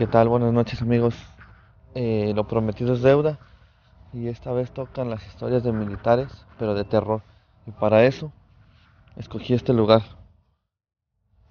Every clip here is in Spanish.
¿Qué tal? Buenas noches amigos. Eh, lo prometido es deuda y esta vez tocan las historias de militares, pero de terror. Y para eso escogí este lugar,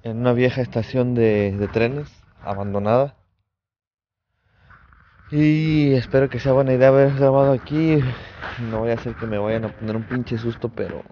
en una vieja estación de, de trenes abandonada. Y espero que sea buena idea haber grabado aquí. No voy a hacer que me vayan a poner un pinche susto, pero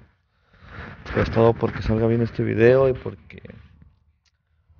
pues todo porque salga bien este video y porque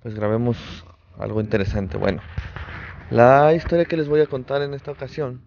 pues grabemos algo interesante. Bueno, la historia que les voy a contar en esta ocasión,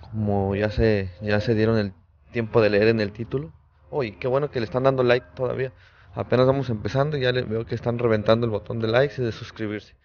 como ya se, ya se dieron el tiempo de leer en el título, uy, qué bueno que le están dando like todavía. Apenas vamos empezando y ya veo que están reventando el botón de likes y de suscribirse.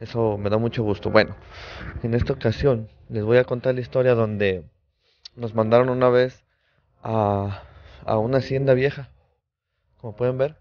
Eso me da mucho gusto. Bueno, en esta ocasión les voy a contar la historia donde nos mandaron una vez a, a una hacienda vieja. Como pueden ver,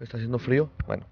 está haciendo frío. Bueno,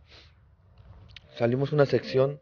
salimos una sección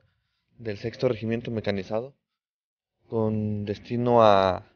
del sexto regimiento mecanizado con destino a,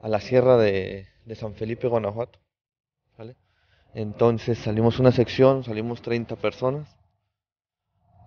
a la sierra de, de, San Felipe, Guanajuato. ¿vale? Entonces salimos una sección, salimos 30 personas,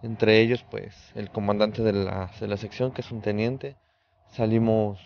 entre ellos pues el comandante de la, de la sección que es un teniente, salimos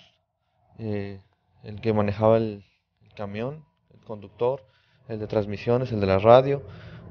eh, el que manejaba el, el camión, el conductor, el de transmisiones, el de la radio,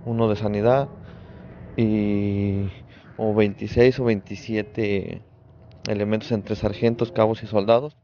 uno de sanidad y o 26 o 27 elementos entre sargentos, cabos y soldados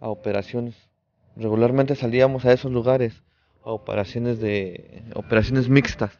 a operaciones. Regularmente salíamos a esos lugares a operaciones de operaciones mixtas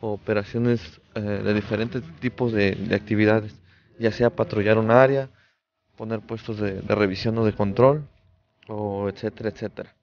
o operaciones eh, de diferentes tipos de, de, actividades, ya sea patrullar un área, poner puestos de, de revisión o de control, o etcétera, etcétera.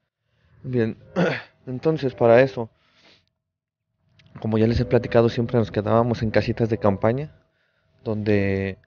Bien, entonces para eso, como ya les he platicado, siempre nos quedábamos en casitas de campaña, donde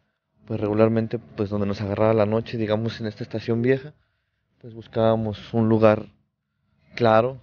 pues regularmente pues donde nos agarraba la noche digamos en esta estación vieja pues buscábamos un lugar claro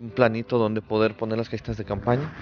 un planito donde poder poner las casitas de campaña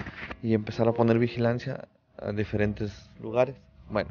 y empezar a poner vigilancia a diferentes lugares. Bueno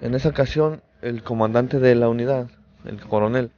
en esa ocasión el comandante de la unidad el coronel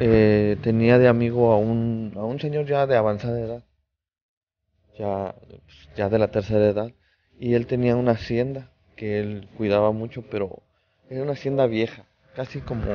eh, tenía de amigo a un, a un señor ya de avanzada edad ya, ya de la tercera edad y él tenía una hacienda que él cuidaba mucho, pero era una hacienda vieja, casi como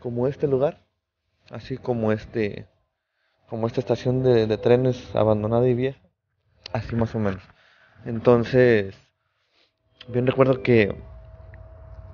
como este lugar, así como este como esta estación de, de trenes abandonada y vieja, así más o menos. Entonces, bien recuerdo que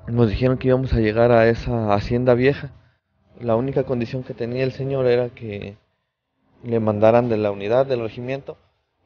nos dijeron que íbamos a llegar a esa hacienda vieja. La única condición que tenía el señor era que le mandaran de la unidad del regimiento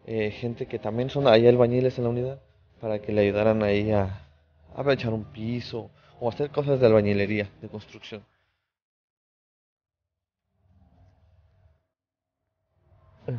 eh, gente que también son ahí albañiles en la unidad para que le ayudaran ahí a, a echar un piso o hacer cosas de albañilería, de construcción.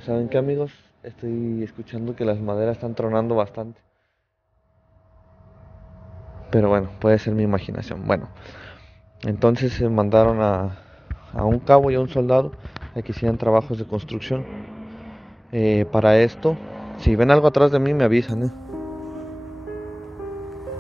¿Saben qué amigos? Estoy escuchando que las maderas están tronando bastante. Pero bueno, puede ser mi imaginación. Bueno, entonces se mandaron a, a un cabo y a un soldado a que hicieran trabajos de construcción. Eh, para esto, si ven algo atrás de mí me avisan, ¿eh?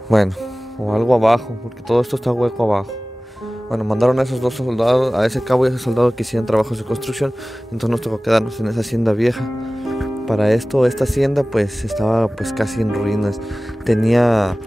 Bueno, o algo abajo, porque todo esto está hueco abajo. Bueno, mandaron a esos dos soldados, a ese cabo y a ese soldado que hicieran trabajos de construcción. Entonces nos tocó quedarnos en esa hacienda vieja. Para esto, esta hacienda pues estaba pues casi en ruinas. Tenía,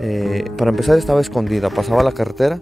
eh, para empezar estaba escondida, pasaba la carretera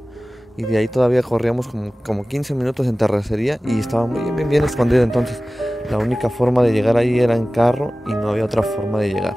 y de ahí todavía corríamos como, como 15 minutos en terracería y estaba muy bien, bien escondida. Entonces la única forma de llegar ahí era en carro y no había otra forma de llegar.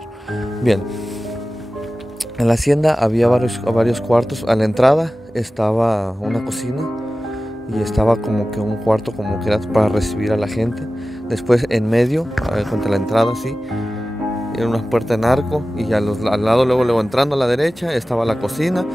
Bien, en la hacienda había varios, varios cuartos. A la entrada estaba una cocina y estaba como que un cuarto como que era para recibir a la gente. Después en medio, contra la entrada así, era una puerta en arco y al lado luego luego entrando a la derecha estaba la cocina.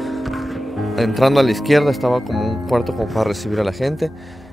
Entrando a la izquierda estaba como un cuarto como para recibir a la gente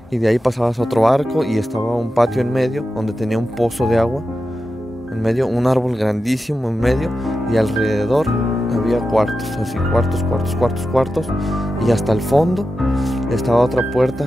y de ahí pasabas a otro arco y estaba un patio en medio donde tenía un pozo de agua en medio, un árbol grandísimo en medio y alrededor había cuartos, así cuartos, cuartos, cuartos, cuartos y hasta el fondo estaba otra puerta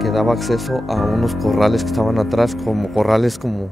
que daba acceso a unos corrales que estaban atrás, como corrales como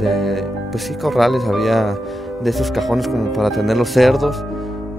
de, pues sí, corrales, había de esos cajones como para tener los cerdos,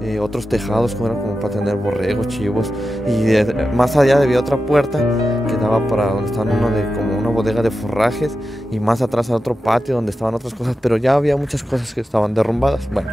eh, otros tejados como, como para tener borregos, chivos y de, más allá había otra puerta que daba para donde estaban uno de como una bodega de forrajes y más atrás otro patio donde estaban otras cosas, pero ya había muchas cosas que estaban derrumbadas. Bueno,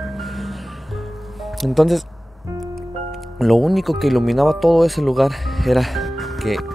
entonces Lo único que iluminaba todo ese lugar era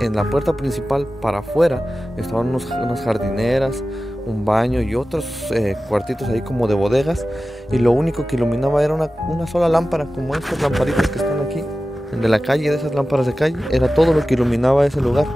en la puerta principal para afuera estaban unas jardineras, un baño y otros eh, cuartitos ahí como de bodegas y lo único que iluminaba era una, una sola lámpara como estas lamparitas que están aquí de la calle, de esas lámparas de calle, era todo lo que iluminaba ese lugar.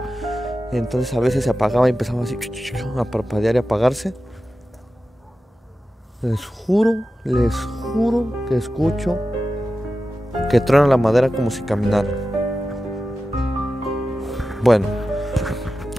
Entonces a veces se apagaba y empezaba así a parpadear y apagarse. Les juro, les juro que escucho que truena la madera como si caminara. Bueno,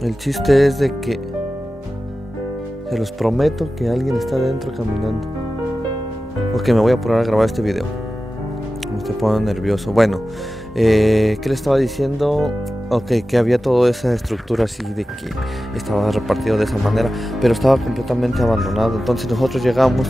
el chiste es de que se los prometo que alguien está dentro caminando. Porque me voy a poner a grabar este video. Me estoy poniendo nervioso. Bueno, eh, ¿qué le estaba diciendo? Ok, que había toda esa estructura así de que estaba repartido de esa manera, pero estaba completamente abandonado. Entonces nosotros llegamos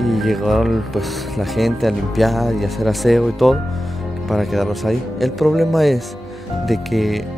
y llegaron pues la gente a limpiar y hacer aseo y todo para quedarnos ahí. El problema es de que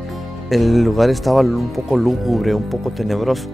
el lugar estaba un poco lúgubre, un poco tenebroso.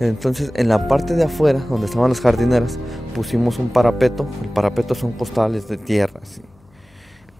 Entonces en la parte de afuera, donde estaban las jardineras, pusimos un parapeto. El parapeto son costales de tierra, así,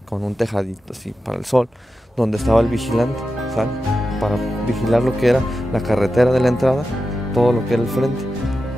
con un tejadito así para el sol, donde estaba el vigilante, ¿sabes? Para vigilar lo que era la carretera de la entrada, todo lo que era el frente.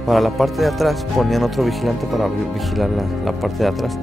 Para la parte de atrás ponían otro vigilante para vigilar la, parte de atrás,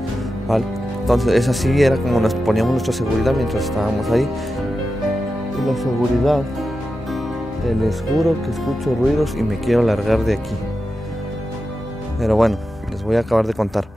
¿vale? Entonces esa sí era como nos poníamos nuestra seguridad mientras estábamos ahí la seguridad. Les juro que escucho ruidos y me quiero largar de aquí. Pero bueno, les voy a acabar de contar.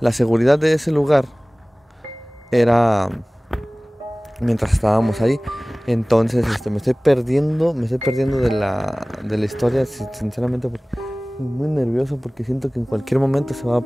La seguridad de ese lugar era mientras estábamos ahí. Entonces este, me estoy perdiendo, me estoy perdiendo de la, de la historia, sinceramente, muy nervioso porque siento que en cualquier momento se va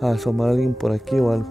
a, asomar alguien por aquí o algo.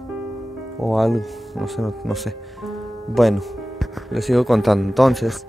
O algo, no sé, no sé. Bueno, les sigo contando. Entonces,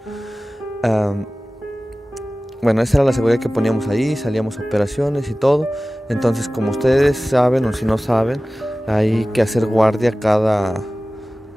bueno, esa era la seguridad que poníamos ahí, salíamos a operaciones y todo. Entonces, como ustedes saben o si no saben, hay que hacer guardia cada,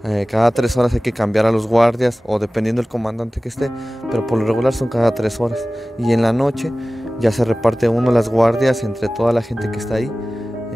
eh, cada tres horas hay que cambiar a los guardias o dependiendo del comandante que esté, pero por lo regular son cada tres horas. Y en la noche ya se reparte uno las guardias entre toda la gente que está ahí.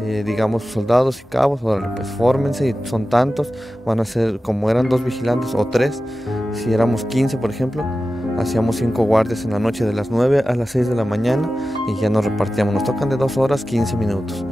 Eh, digamos, soldados y cabos, ahora pues fórmense y son tantos, van a ser como eran dos vigilantes o tres, si éramos 15 por ejemplo, hacíamos cinco guardias en la noche de las 9 a las 6 de la mañana y ya nos repartíamos, nos tocan de dos horas 15 minutos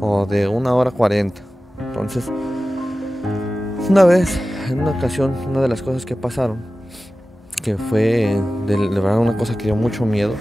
o de una hora 40. Entonces, una vez, en una ocasión, una de las cosas que pasaron, que fue de, de verdad una cosa que dio mucho miedo,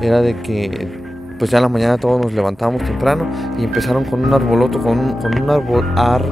era de que pues ya en la mañana todos nos levantamos temprano y empezaron con un arboloto, con un, con un arbol, ar,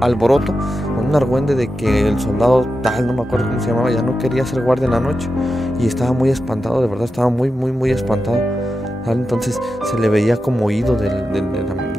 alboroto, con un argüende de que el soldado tal, no me acuerdo cómo se llamaba, ya no quería ser guardia en la noche y estaba muy espantado, de verdad estaba muy, muy, muy espantado. Entonces se le veía como oído,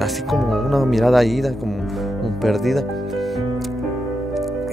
así como una mirada ida, como, como perdida.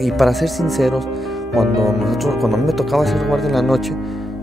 Y para ser sinceros, cuando nosotros, cuando a mí me tocaba ser guardia en la noche,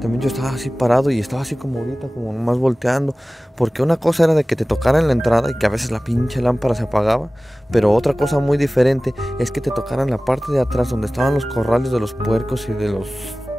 también yo estaba así parado y estaba así como ahorita, como nomás volteando. Porque una cosa era de que te tocara en la entrada y que a veces la pinche lámpara se apagaba. Pero otra cosa muy diferente es que te tocaran la parte de atrás donde estaban los corrales de los puercos y de los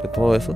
de todo eso.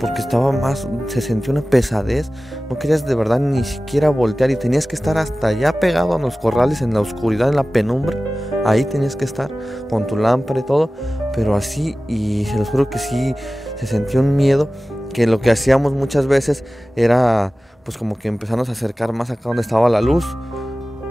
Porque estaba más, se sentía una pesadez. No querías de verdad ni siquiera voltear y tenías que estar hasta allá pegado a los corrales en la oscuridad, en la penumbra. Ahí tenías que estar con tu lámpara y todo. Pero así, y se los juro que sí, se sentía un miedo que lo que hacíamos muchas veces era pues como que empezarnos a acercar más acá donde estaba la luz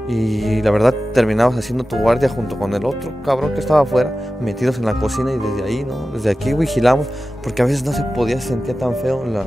y la verdad terminabas haciendo tu guardia junto con el otro cabrón que estaba afuera, metidos en la cocina y desde ahí, ¿no? Desde aquí vigilamos, porque a veces no se podía sentir tan feo la...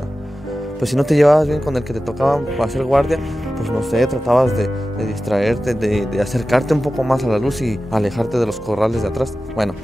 Pues si no te llevabas bien con el que te tocaba hacer guardia, pues no sé, tratabas de, distraerte, de, de acercarte un poco más a la luz y alejarte de los corrales de atrás. Bueno,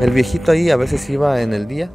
el viejito ahí a veces iba en el día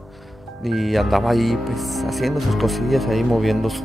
y andaba ahí pues haciendo sus cosillas ahí moviendo sus,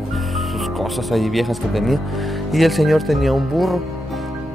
cosas ahí viejas que tenía. Y el señor tenía un burro.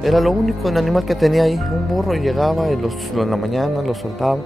Era lo único el animal que tenía ahí. Un burro y llegaba y los, en la mañana lo soltaba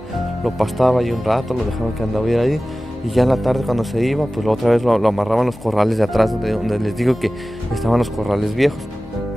lo pastaba ahí un rato lo dejaba que andaba ahí. Y ya en la tarde cuando se iba pues otra vez lo, amarraban los corrales de atrás donde, les digo que estaban los corrales viejos.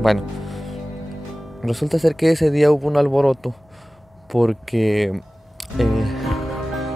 Bueno resulta ser que ese día hubo un alboroto porque eh,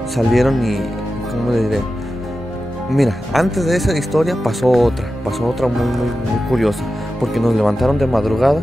salieron y ¿cómo le diré? Mira, antes de esa historia pasó otra, pasó otra muy, muy, muy curiosa, porque nos levantaron de madrugada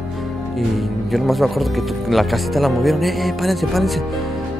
Y yo nomás me acuerdo que la casita la movieron, eh, eh, párense, párense.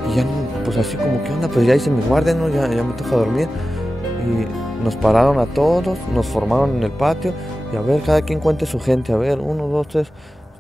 Y ya, pues así como, ¿qué onda? Pues ya hice mi guardia, ¿no? Ya, ya me toca dormir. Y nos pararon a todos, nos formaron en el patio. Y a ver, cada quien cuente su gente. A ver, uno, dos, tres.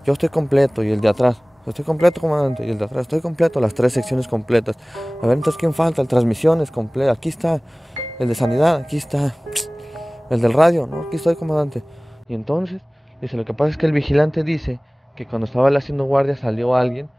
Yo estoy completo y el de atrás. Estoy completo, comandante. Y el de atrás, estoy completo, las tres secciones completas. A ver, entonces, ¿quién falta? El transmisiones completo. Aquí está. El de sanidad, aquí está. El del radio, ¿no? Aquí estoy, comandante. Y entonces, dice, lo que pasa es que el vigilante dice que cuando estaba él haciendo guardia salió alguien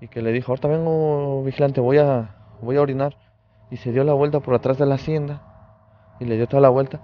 y que le dijo, ahorita vengo, vigilante, voy a, voy a orinar. Y se dio la vuelta por atrás de la hacienda y le dio toda la vuelta.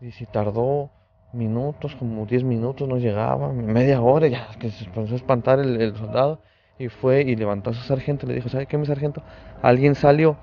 Y si tardó minutos, como 10 minutos, no llegaba, media hora, ya que se empezó a espantar el, soldado y fue y levantó a su sargento, le dijo, ¿sabe qué, mi sargento? Alguien salió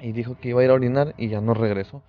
y dijo que iba a ir a orinar y ya no regresó.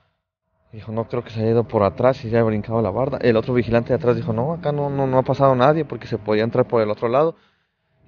Dijo, no creo que se haya ido por atrás y ya haya brincado la barda. El otro vigilante de atrás dijo, no, acá no, no, no ha pasado nadie porque se podía entrar por el otro lado.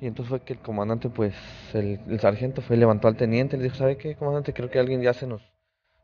Y entonces fue que el comandante, pues, el, el sargento fue y levantó al teniente y le dijo, ¿sabe qué, comandante? Creo que alguien ya se nos,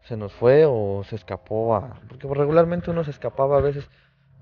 se nos fue o se escapó a... Porque regularmente uno se escapaba a veces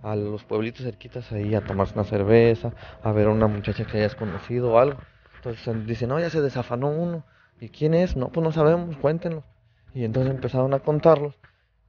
a los pueblitos cerquitas ahí a tomarse una cerveza, a ver a una muchacha que hayas conocido o algo. Entonces dice, no, ya se desafanó uno. ¿Y quién es? No, pues no sabemos, cuéntenlo. Y entonces empezaron a contarlos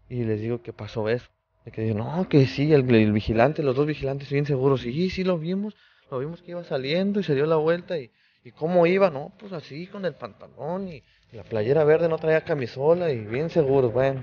y les digo que pasó eso. De que dije, no, que sí, el, vigilante, los dos vigilantes bien seguros. Y sí, sí lo vimos, lo vimos que iba saliendo y se dio la vuelta y, y cómo iba, no, pues así con el pantalón y la playera verde no traía camisola y bien seguros, bueno.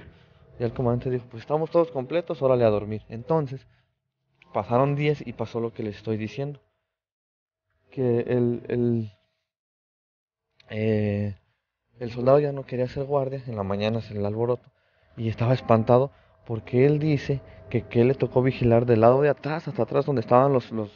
Y el comandante dijo, pues estamos todos completos, órale a dormir. Entonces, pasaron días y pasó lo que les estoy diciendo. Que el, el, eh, el soldado ya no quería hacer guardia, en la mañana se el alboroto, y estaba espantado porque él dice que, que le tocó vigilar del lado de atrás hasta atrás donde estaban los, los,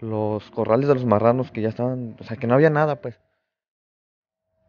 los corrales de los marranos, que ya estaban, o sea, que no había nada, pues.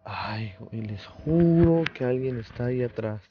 Ay, y les juro que alguien está ahí atrás.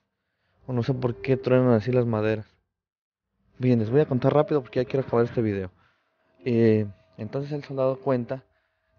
O no sé por qué truenan así las maderas. Bien, les voy a contar rápido porque ya quiero acabar este video. Eh, entonces el soldado cuenta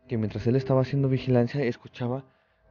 que mientras él estaba haciendo vigilancia escuchaba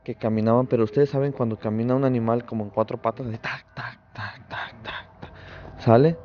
que caminaban, pero ustedes saben cuando camina un animal como en cuatro patas, de tac, tac, tac, tac, tac, tac, ¿sale?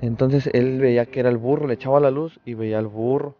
Entonces él veía que era el burro, le echaba la luz y veía al burro.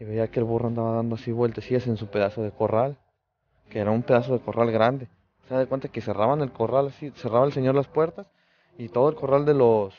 Y veía que el burro andaba dando así vueltecillas en su pedazo de corral que era un pedazo de corral grande. Se da cuenta que cerraban el corral así, cerraba el señor las puertas y todo el corral de los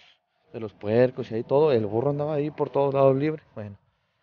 de los puercos y ahí todo, el burro andaba ahí por todos lados libre. Bueno,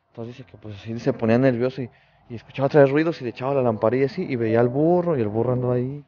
entonces dice que pues así se ponía nervioso y, y escuchaba tres ruidos y le echaba la lamparilla así y veía al burro y el burro andaba ahí,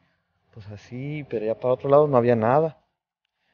pues así, pero ya para otro lado no había nada.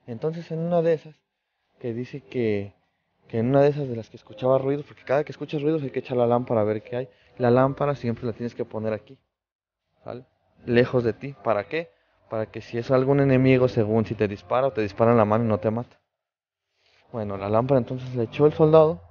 Entonces en una de esas, que dice que, que en una de esas de las que escuchaba ruidos, porque cada que escuchas ruidos hay que echar la lámpara a ver qué hay, la lámpara siempre la tienes que poner aquí lejos de ti. ¿Para qué? Para que si es algún enemigo, según si te dispara o te dispara en la mano y no te mata. Bueno, la lámpara entonces le echó el soldado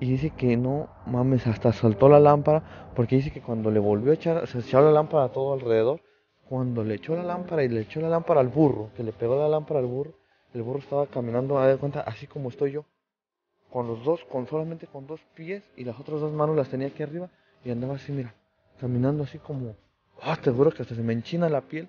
y dice que no mames, hasta soltó la lámpara porque dice que cuando le volvió a echar, se echó la lámpara a todo alrededor. Cuando le echó la lámpara y le echó la lámpara al burro, que le pegó la lámpara al burro, el burro estaba caminando, a de cuenta, así como estoy yo. Con los dos, con solamente con dos pies y las otras dos manos las tenía aquí arriba y andaba así, mira, caminando así como, Ah, te juro que hasta se me enchina la piel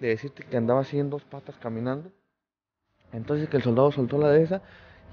de decirte que andaba así en dos patas caminando. Entonces que el soldado soltó la de esa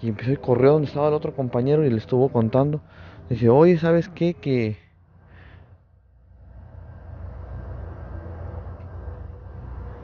y empezó y corrió donde estaba el otro compañero y le estuvo contando. Dice, oye, ¿sabes qué? Que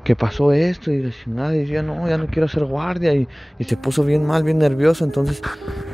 que pasó esto y nada y no ya no quiero hacer guardia y, se puso bien mal bien nervioso. Entonces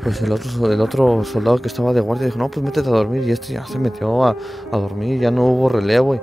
pues el otro el otro soldado que estaba de guardia dijo no pues métete a dormir y este ya se metió a, dormir ya no hubo relevo y,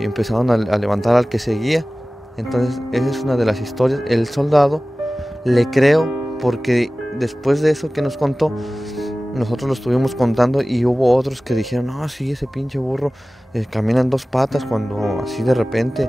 y empezaron a, levantar al que seguía. Entonces esa es una de las historias. El soldado le creo porque después de eso que nos contó nosotros lo estuvimos contando y hubo otros que dijeron no sí ese pinche burro eh, camina en dos patas cuando así de repente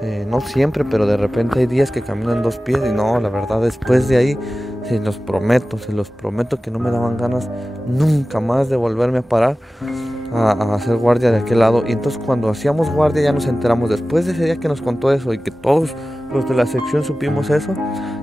eh, no siempre, pero de repente hay días que caminan dos pies y no, la verdad después de ahí, se los prometo, se los prometo que no me daban ganas nunca más de volverme a parar a, hacer guardia de aquel lado. Y entonces cuando hacíamos guardia ya nos enteramos, después de ese día que nos contó eso y que todos los de la sección supimos eso,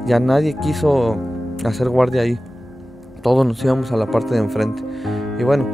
ya nadie quiso hacer guardia ahí. Todos nos íbamos a la parte de enfrente. Y bueno,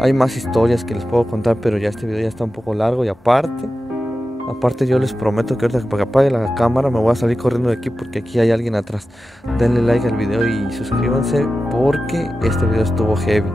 hay más historias que les puedo contar, pero ya este video ya está un poco largo y aparte Aparte yo les prometo que ahorita que apague la cámara me voy a salir corriendo de aquí porque aquí hay alguien atrás. Denle like al video y suscríbanse porque este video estuvo heavy.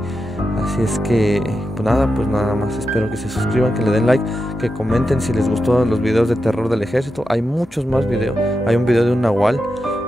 Así es que, pues nada, pues nada más. Espero que se suscriban, que le den like, que comenten si les gustó los videos de terror del ejército. Hay muchos más videos. Hay un video de un nahual.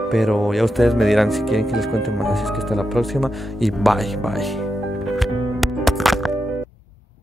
Pero ya ustedes me dirán si quieren que les cuente más. Así es que hasta la próxima y bye, bye.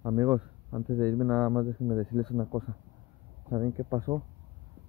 Amigos, antes de irme nada más déjenme decirles una cosa. ¿Saben qué pasó?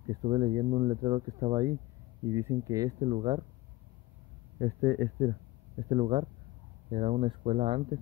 Que estuve leyendo un letrero que estaba ahí y dicen que este lugar, este, este, este lugar era una escuela antes.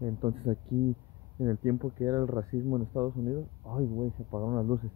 Entonces aquí, en el tiempo que era el racismo en Estados Unidos, ay güey, se apagaron las luces.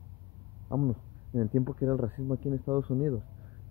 Vámonos. En el tiempo que era el racismo aquí en Estados Unidos,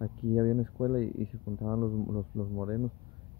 aquí había una escuela y, se juntaban los, los, morenos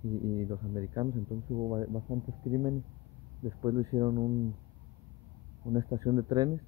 y, los americanos, entonces hubo bastantes crímenes. Después lo hicieron un, una estación de trenes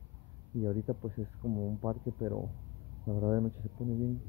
y ahorita pues es como un parque, pero la verdad de noche se pone bien,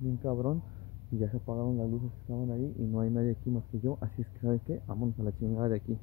bien cabrón y ya se apagaron las luces que estaban ahí y no hay nadie aquí más que yo, así es que sabes qué, vámonos a la chingada de aquí.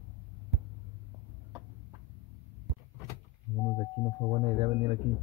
Vámonos de aquí, no fue buena idea venir aquí.